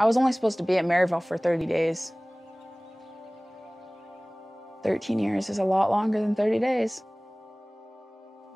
I was only supposed to be at Maryville for 30 days. 13 years is a lot longer than 30 days.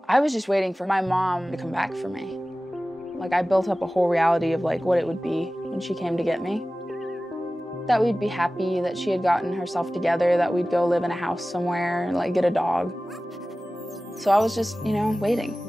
I was just waiting for my mom to come back for me. Like I built up a whole reality of like what it would be when she came to get me. That we'd be happy that she had gotten herself together, that we'd go live in a house somewhere and like get a dog. So I was just, you know, waiting.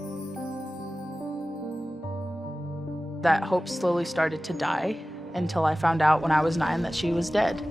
That hope slowly started to die until I found out when I was nine that she was dead.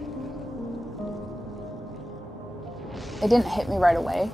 It didn't hit me right away.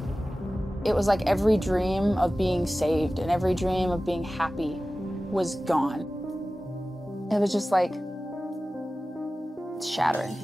It was like every dream of being saved and every dream of being happy was gone. It was just like shattering.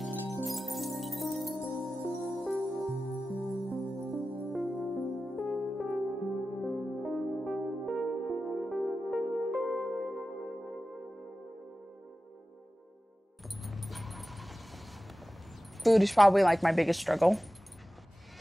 Food is probably like my biggest struggle.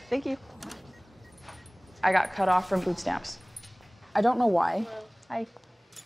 Thank you. I got cut off from food stamps. I don't know why. Hi.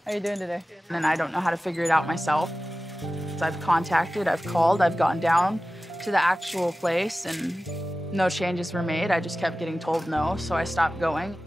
How are you doing today? And I don't know how to figure it out myself. I've contacted, I've called, I've gone down to the actual place and no changes were made. I just kept getting told no, so I stopped going.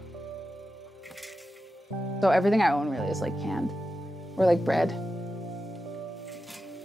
So everything I own really is like canned or like bread.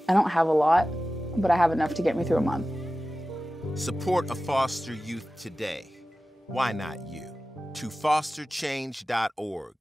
I don't have a lot, but I have enough to get me through a month. Support a foster youth today. Why not you? To fosterchange.org.